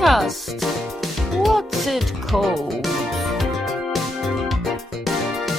podcast. What's it called?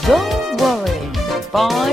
Don't worry. By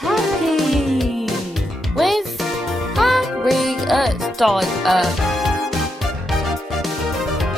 Happy with Harriet uh, Dyer. Uh,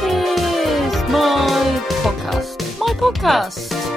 Here's my podcast. My podcast.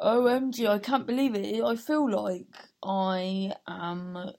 OMG, I can't believe it. I feel like I am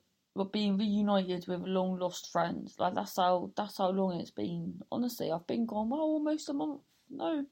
being reunited with long lost friend. Like that's how that's how long it's been. Honestly, I've been gone well almost a month. No,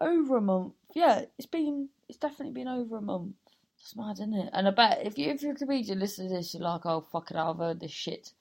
over a month. Yeah, it's been it's definitely been over a month. It's mad, isn't it? And I bet if you if you're a comedian, listen to this, you're like, oh fuck it, I've heard this shit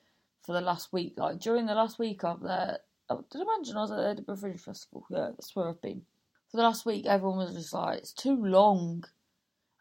for the last week. Like during the last week up there, oh, uh, did I mention I was at the Edinburgh Fringe Festival? Yeah, that's where I've been. For the last week, everyone was just like, it's too long,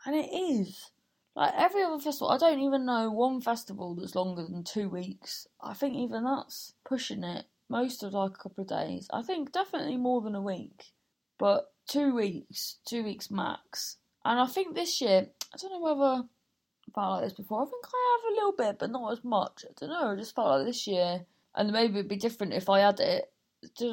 and it is. Like every other festival, I don't even know one festival that's longer than two weeks. I think even that's pushing it. Most of like a couple of days. I think definitely more than a week, but two weeks, two weeks max. And I think this year, I don't know whether I felt like this before. I think I have a little bit, but not as much. I don't know. I just felt like this year, and maybe it'd be different if I had it. Do you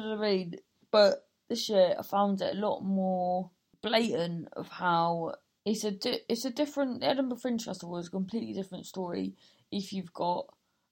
know what I mean? But this year, I found it a lot more blatant of how it's a di- it's a different Edinburgh Fringe Festival is a completely different story if you've got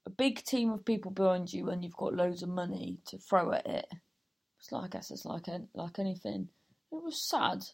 a big team of people behind you and you've got loads of money to throw at it. It's like I guess it's like an, like anything. It was sad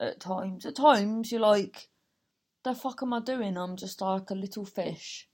at times. At times you're like, the fuck am I doing? I'm just like a little fish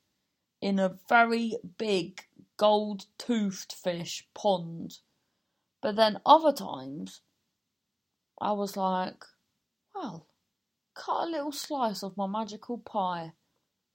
in a very big gold toothed fish pond. But then other times I was like, well, cut a little slice of my magical pie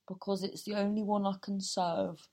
because it's the only one I can serve.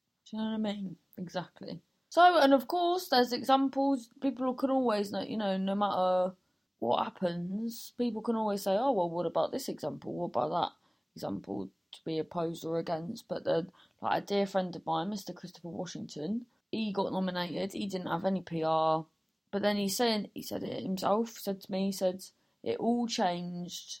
Do you know what I mean? Exactly. So, and of course, there's examples. People can always you know, no matter what happens, people can always say, oh, well, what about this example? What about that example to be opposed or against? But then, like a dear friend of mine, Mr. Christopher Washington, he got nominated. He didn't have any PR. But then he's saying, he said it himself, said to me, he said, it all changed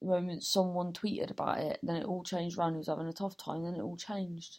the moment someone tweeted about it, then it all changed around. He was having a tough time, then it all changed.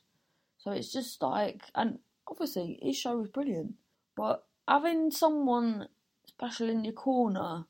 So it's just like, and obviously his show was brilliant, but having someone special in your corner,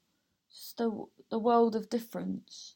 just the the world of difference.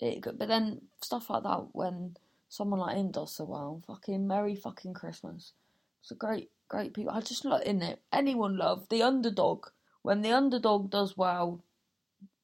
It, but then stuff like that when someone like him does so well, fucking merry fucking Christmas. It's a great, great people. I just love in it. Anyone love the underdog when the underdog does well.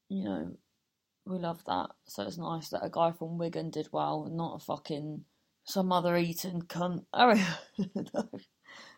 You know, we love that. So it's nice that a guy from Wigan did well not a fucking some other Eton cunt. Oh, no.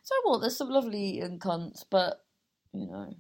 So what? There's some lovely Eton cunts, but you know,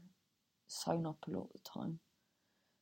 sewn up a lot of the time.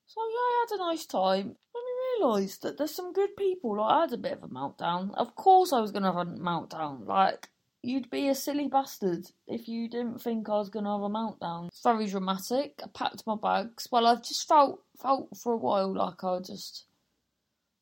So yeah, I had a nice time. Then I realised that there's some good people. Like I had a bit of a meltdown. Of course, I was gonna have a meltdown. Like you'd be a silly bastard if you didn't think I was gonna have a meltdown. It's very dramatic. I packed my bags. Well, I've just felt felt for a while like I just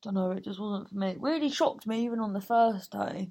don't know. It just wasn't for me. It really shocked me even on the first day.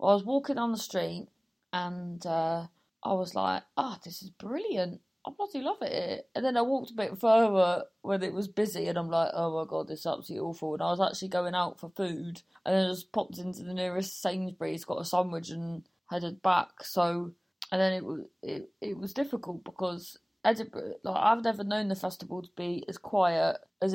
I was walking down the street and uh, I was like, "Ah, oh, this is brilliant." I bloody love it. And then I walked a bit further when it was busy, and I'm like, oh my god, this is absolutely awful. And I was actually going out for food, and then I just popped into the nearest Sainsbury's, got a sandwich, and headed back. So, and then it was it, it was difficult because Edinburgh, like I've never known the festival to be as quiet as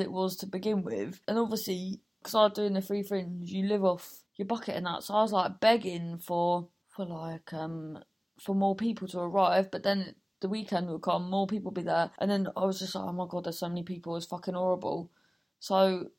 it was to begin with, and obviously because I was doing the free fringe, you live off your bucket and that. So I was like begging for for like um for more people to arrive, but then the weekend would come, more people be there, and then I was just like, oh my god, there's so many people, it's fucking horrible. So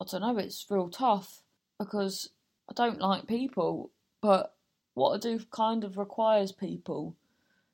I don't know, it's real tough because I don't like people, but what I do kind of requires people.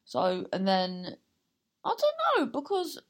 So and then I don't know because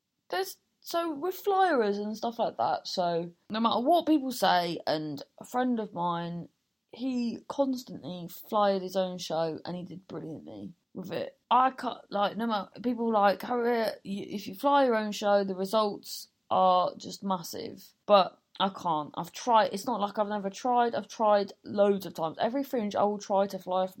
there's so with flyers and stuff like that. So no matter what people say, and a friend of mine, he constantly flyed his own show and he did brilliantly with it. I can't like no matter people like Harriet. If you fly your own show, the results are just massive. But I can't. I've tried. It's not like I've never tried. I've tried loads of times. Every fringe, I will try to fly for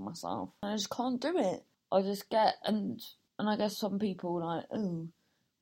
myself, and I just can't do it. I just get and and I guess some people like, oh,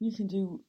you can do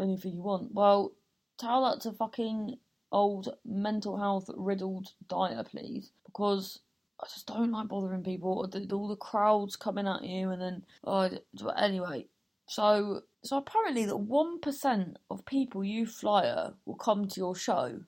anything you want. Well, tell that to fucking old mental health riddled dieter, please, because I just don't like bothering people. All the crowds coming at you, and then oh, anyway. So, so apparently, that one percent of people you flyer will come to your show.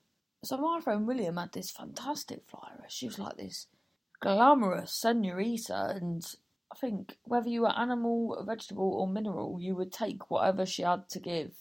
So my friend William had this fantastic flyer. She was like this glamorous senorita, and I think whether you were animal, vegetable, or mineral, you would take whatever she had to give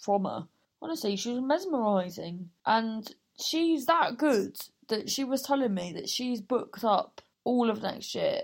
from her. Honestly, she was mesmerising, and she's that good that she was telling me that she's booked up all of next year,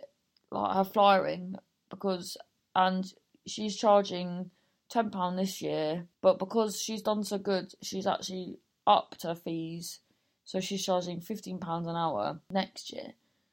like her flyering, because and she's charging ten pound this year, but because she's done so good, she's actually upped her fees, so she's charging fifteen pounds an hour next year.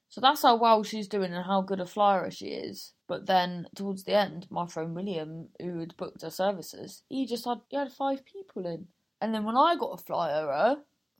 So that's how well she's doing and how good a flyer she is. But then towards the end, my friend William, who had booked her services, he just had he had five people in. And then when I got a flyer, uh,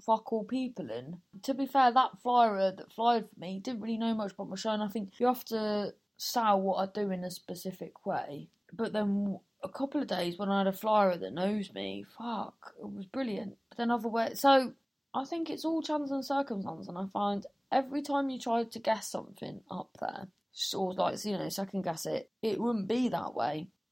fuck all people in. To be fair, that flyer uh, that flyed for me didn't really know much about my show, and I think you have to sell what I do in a specific way. But then a couple of days when I had a flyer that knows me, fuck, it was brilliant. But then other way, so I think it's all chance and circumstance, and I find every time you try to guess something up there, or like you know second guess it, it wouldn't be that way.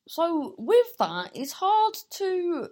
So with that, it's hard to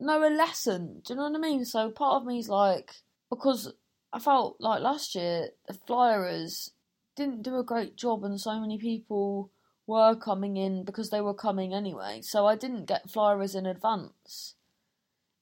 know a lesson. Do you know what I mean? So part of me is like because I felt like last year the Flyers didn't do a great job, and so many people were coming in because they were coming anyway. So I didn't get Flyers in advance.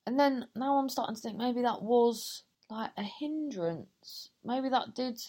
And then now I'm starting to think maybe that was like a hindrance. Maybe that did.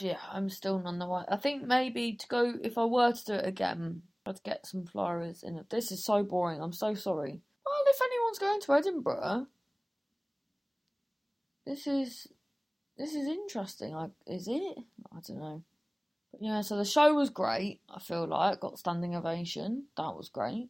yeah, I'm still none the way. I think maybe to go if I were to do it again, I'd get some Flyers in. This is so boring. I'm so sorry. Well, if anyone's going to Edinburgh, this is this is interesting. Like, is it? I don't know. Yeah, so the show was great. I feel like got standing ovation. That was great.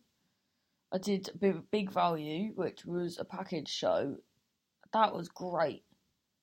I did big, big value, which was a package show. That was great.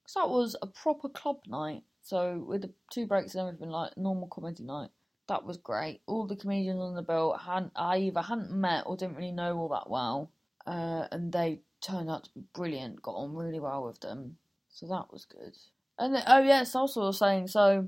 Cause that was a proper club night. So with the two breaks and everything, like normal comedy night. That was great. All the comedians on the bill hadn't I either hadn't met or didn't really know all that well, uh, and they turned out to be brilliant. Got on really well with them, so that was good. And then, oh yes, also was saying so.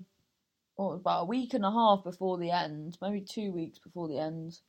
What about a week and a half before the end, maybe two weeks before the end.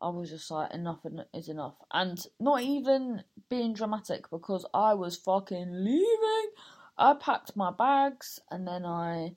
I was just like, enough is enough. And not even being dramatic because I was fucking leaving. I packed my bags and then I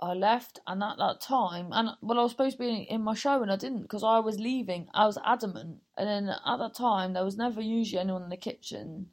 I left. And at that time, and well, I was supposed to be in my show and I didn't because I was leaving. I was adamant. And then at that time, there was never usually anyone in the kitchen.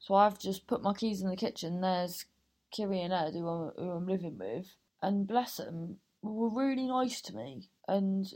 So I've just put my keys in the kitchen. There's Kiri and Ed, who I'm, who I'm living with. And bless them, were really nice to me. And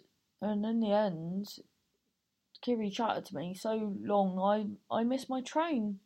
and in the end, Kiri chatted to me so long, I, I missed my train.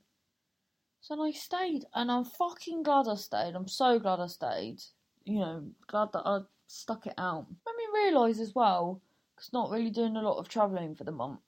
So I stayed, and I'm fucking glad I stayed. I'm so glad I stayed. You know, glad that I stuck it out. Made me realise as well, because not really doing a lot of travelling for the month.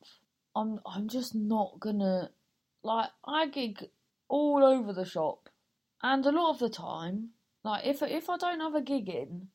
I'm I'm just not gonna like I gig all over the shop, and a lot of the time, like if if I don't have a gig in,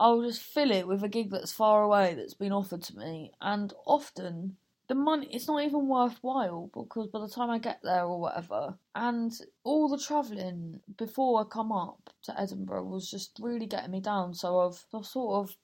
I'll just fill it with a gig that's far away that's been offered to me, and often the money it's not even worthwhile because by the time I get there or whatever, and all the travelling before I come up to Edinburgh was just really getting me down. So I've, I've sort of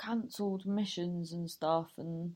cancelled missions and stuff, and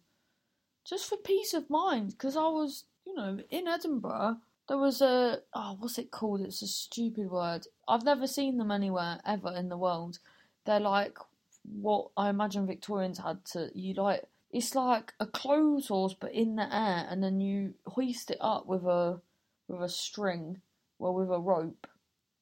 just for peace of mind because I was, you know, in Edinburgh. There was a oh, what's it called? It's a stupid word. I've never seen them anywhere ever in the world. They're like what I imagine Victorians had to you like it's like a clothes horse but in the air and then you hoist it up with a with a string well with a rope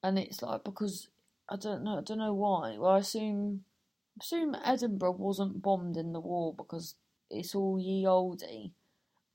and it's like because I don't know I don't know why well I assume assume Edinburgh wasn't bombed in the war because it's all ye oldie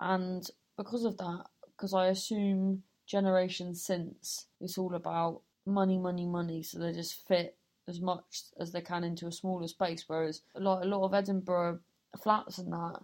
and because of that because I assume generations since it's all about money money money so they just fit as much as they can into a smaller space. Whereas like a lot of Edinburgh flats and that,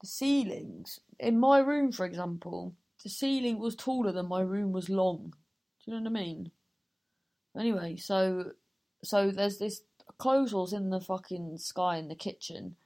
the ceilings in my room, for example, the ceiling was taller than my room was long. Do you know what I mean? Anyway, so so there's this clothes in the fucking sky in the kitchen,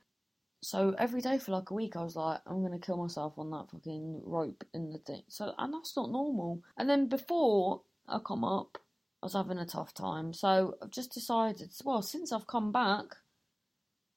so every day for like a week, I was like, I'm gonna kill myself on that fucking rope in the thing. So, and that's not normal. And then before I come up, I was having a tough time. So I've just decided, well, since I've come back,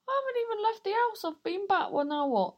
I haven't even left the house. I've been back. Well, now what?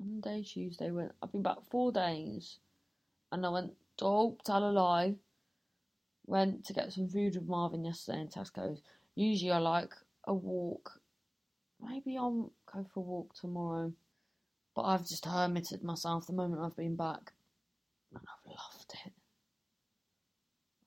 Monday, Tuesday. Went. I've been back four days, and I went. Oh, tell a lie. Went to get some food with Marvin yesterday in Tesco's. Usually, I like a walk. Maybe I'll go for a walk tomorrow. But I've just hermited myself the moment I've been back, and I've loved it.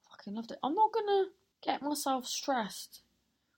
Fucking loved it. I'm not gonna get myself stressed.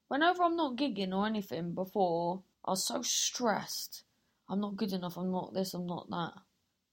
Whenever I'm not gigging or anything before, I was so stressed. I'm not good enough, I'm not this, I'm not that. I'm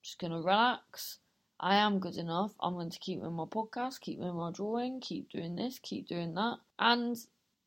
just gonna relax. I am good enough. I'm going to keep in my podcast, keep in my drawing, keep doing this, keep doing that. And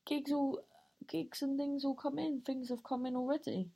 gigs all gigs and things will come in. Things have come in already.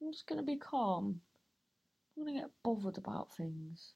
I'm just gonna be calm. I'm gonna get bothered about things.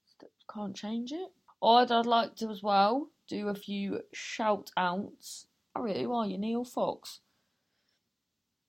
Can't change it. Or I'd like to as well do a few shout outs. Oh, really? Are you, Neil Fox?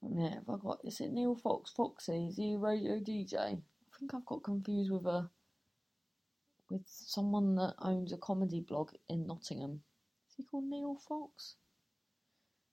Yeah, have I got is it Neil Fox Foxy? Is he a radio DJ? I think I've got confused with a with someone that owns a comedy blog in Nottingham. Is he called Neil Fox?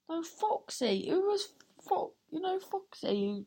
No, Foxy. Who was Fox? You know Foxy.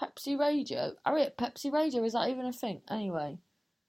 Pepsi Radio. Oh yeah, Pepsi Radio. Is that even a thing? Anyway,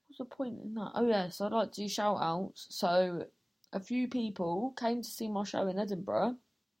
what's the point in that? Oh yes, yeah, so I'd like to do shout outs. So a few people came to see my show in Edinburgh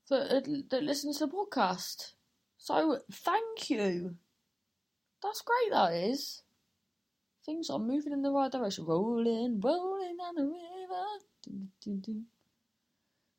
that that listen to the podcast. So thank you. That's great. That is. Things are moving in the right direction. Rolling, rolling down the river.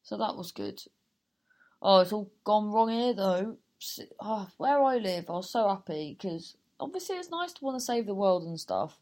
So that was good. Oh, it's all gone wrong here though. Oh, where I live, I was so happy because obviously it's nice to want to save the world and stuff.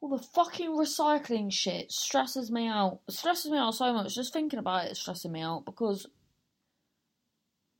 All the fucking recycling shit stresses me out. It stresses me out so much. Just thinking about it stressing me out because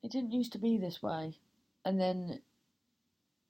it didn't used to be this way. And then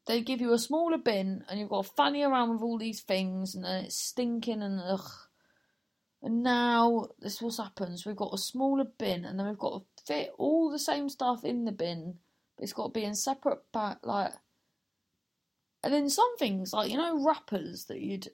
they give you a smaller bin and you've got to fanny around with all these things and then it's stinking and ugh. And now this is what happens. We've got a smaller bin and then we've got to fit all the same stuff in the bin. But it's got to be in separate back like and then some things like you know wrappers that you'd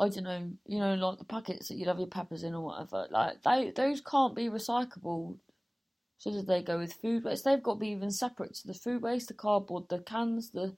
I don't know, you know, like the packets that you'd have your peppers in or whatever, like they those can't be recyclable so did they go with food waste? They've got to be even separate to the food waste, the cardboard, the cans, the.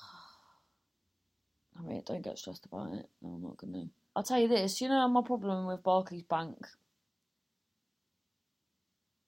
I mean, don't get stressed about it. No, I'm not gonna. I'll tell you this. You know my problem with Barclays Bank.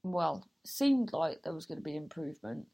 Well, it seemed like there was going to be improvement,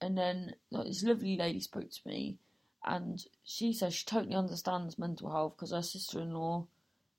and then like, this mm-hmm. lovely lady spoke to me, and she says she totally understands mental health because her sister-in-law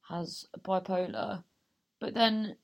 has bipolar, but then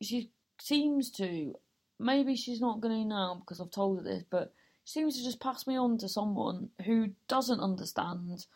she seems to maybe she's not going to now because I've told her this, but she seems to just pass me on to someone who doesn't understand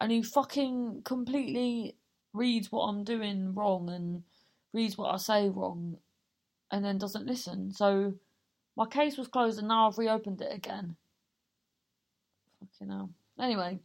and who fucking completely reads what I'm doing wrong and reads what I say wrong and then doesn't listen. So my case was closed and now I've reopened it again. Fucking hell. Anyway.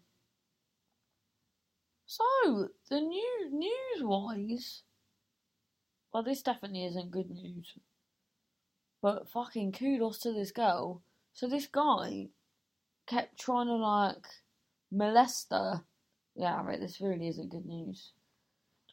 So, the new news wise. Well, this definitely isn't good news. But fucking kudos to this girl. So this guy kept trying to like molest her. Yeah, right, this really isn't good news.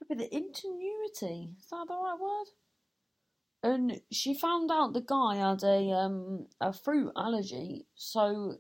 But the ingenuity, is that the right word? And she found out the guy had a um a fruit allergy, so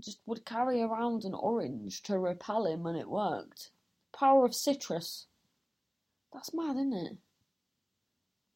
just would carry around an orange to repel him and it worked. Power of citrus. That's mad, isn't it?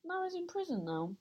Now he's in prison now.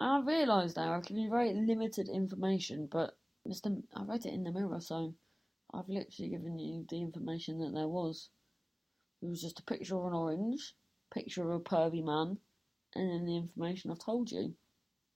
I realised now I've given you very limited information, but Mr. I read it in the mirror, so I've literally given you the information that there was. It was just a picture of an orange, picture of a pervy man, and then the information I've told you.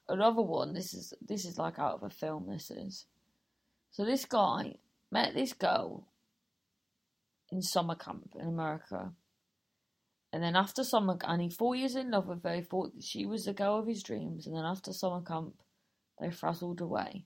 Another one. This is this is like out of a film. This is. So this guy met this girl in summer camp in America. And then after summer, and he four years in love with her, he thought she was the girl of his dreams. And then after summer camp, they frazzled away,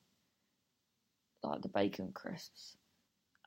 like the bacon crisps.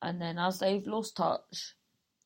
And then as they've lost touch,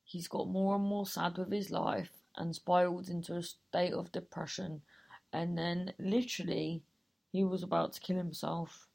he's got more and more sad with his life and spiraled into a state of depression. And then literally, he was about to kill himself.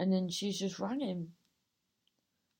And then she just rang him.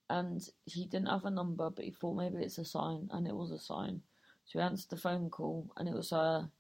And he didn't have a number, but he thought maybe it's a sign, and it was a sign. So he answered the phone call, and it was her.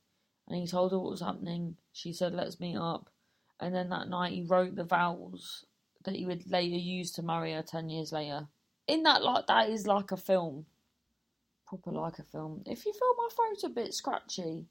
And he told her what was happening. She said, Let's meet up. And then that night, he wrote the vows that he would later use to marry her 10 years later. In that, like, that is like a film. Proper like a film. If you feel my throat a bit scratchy,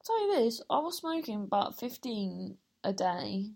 I'll tell you this I was smoking about 15 a day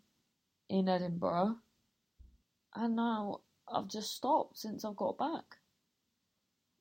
in Edinburgh, and now I've just stopped since I've got back.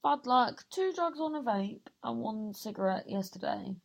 I've had like two drugs on a vape and one cigarette yesterday,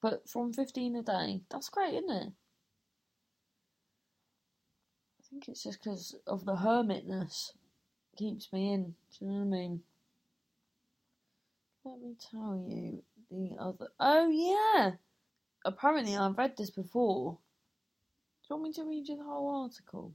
but from 15 a day, that's great, isn't it? I think it's just because of the hermitness keeps me in. Do you know what I mean? Let me tell you the other. Oh yeah, apparently I've read this before. Do you want me to read you the whole article?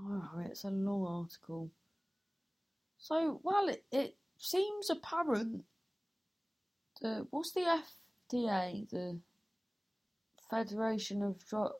Oh, it's a long article. So, well, it, it seems apparent that what's the FDA, the Federation of Drug,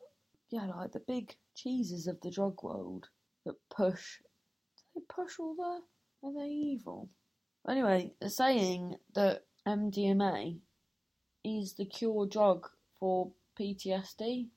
yeah, like the big cheeses of the drug world that push. Do they push all the? Are they evil? Anyway, they're saying that MDMA is the cure drug for PTSD.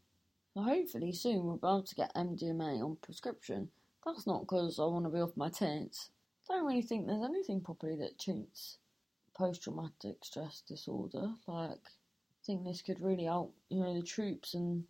Hopefully soon we'll be able to get MDMA on prescription. That's not because I want to be off my tits. I don't really think there's anything properly that treats post-traumatic stress disorder. Like, I think this could really help, you know, the troops and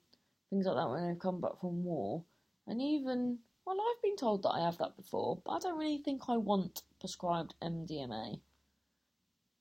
things like that when they come back from war. And even, well, I've been told that I have that before, but I don't really think I want prescribed MDMA.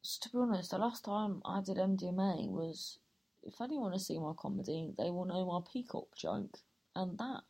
So to be honest, the last time I did MDMA was if anyone want to see my comedy, they will know my peacock joke. And that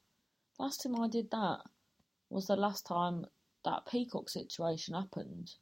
last time I did that was the last time that peacock situation happened.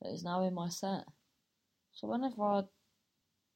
That is now in my set. So whenever I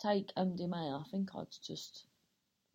take MDMA, I think I'd just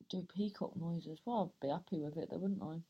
do peacock noises. Well, I'd be happy with it, though, wouldn't I?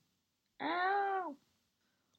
Ow!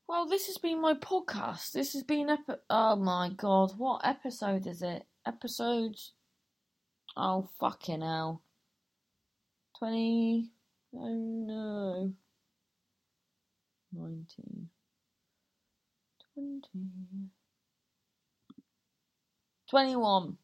Well, this has been my podcast. This has been epi- Oh my god, what episode is it? Episode Oh, fucking hell. 20. Oh no. 19. 20. 21.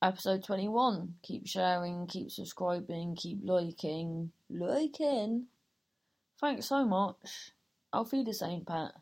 Episode 21. Keep sharing, keep subscribing, keep liking. Liking. Thanks so much. I'll feed the same pet.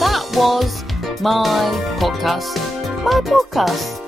That was my podcast. My podcast.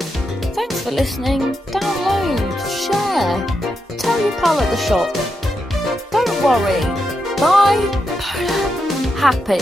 Thanks for listening. Download, share, tell your pal at the shop. Don't worry. Bye. Happy.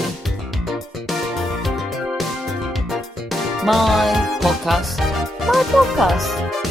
My podcast. My podcast.